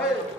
Hey!